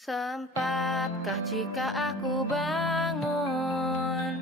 Sempatkah jika aku bangun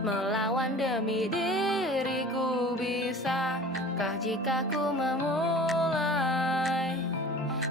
Melawan demi diriku? Bisakah jika ku memulai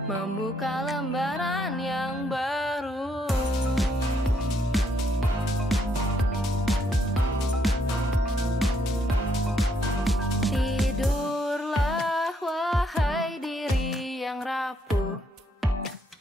Membuka lembaran yang baru?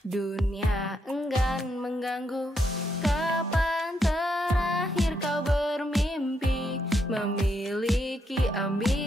Dunia enggan mengganggu. Kapan terakhir kau bermimpi Memiliki ambisi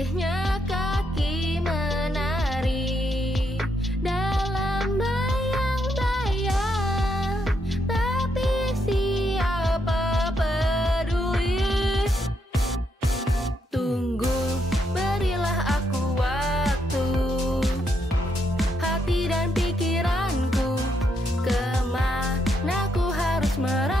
terus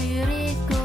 diriku.